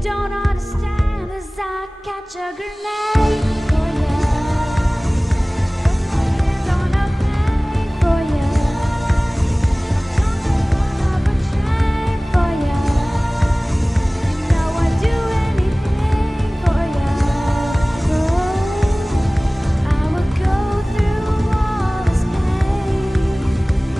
don't understand as I catch a grenade.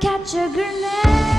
Catch a grenade.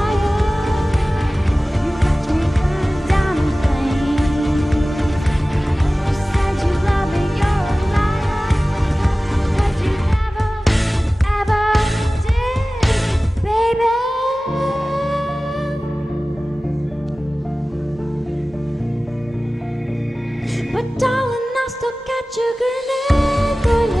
똑같죠 그대걸요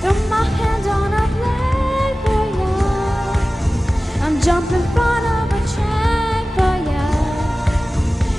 Throw my hand on a for you I'm jumping front of a for you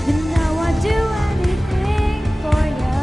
You know I do anything for you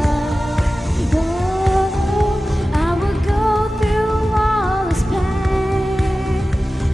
Oh, I would go through all this pain.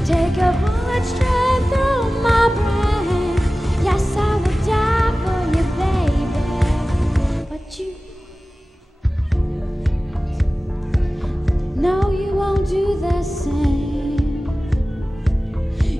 Take a bullet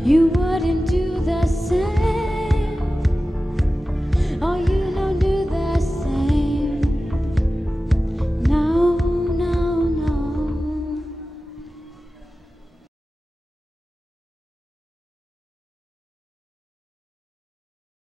you wouldn't do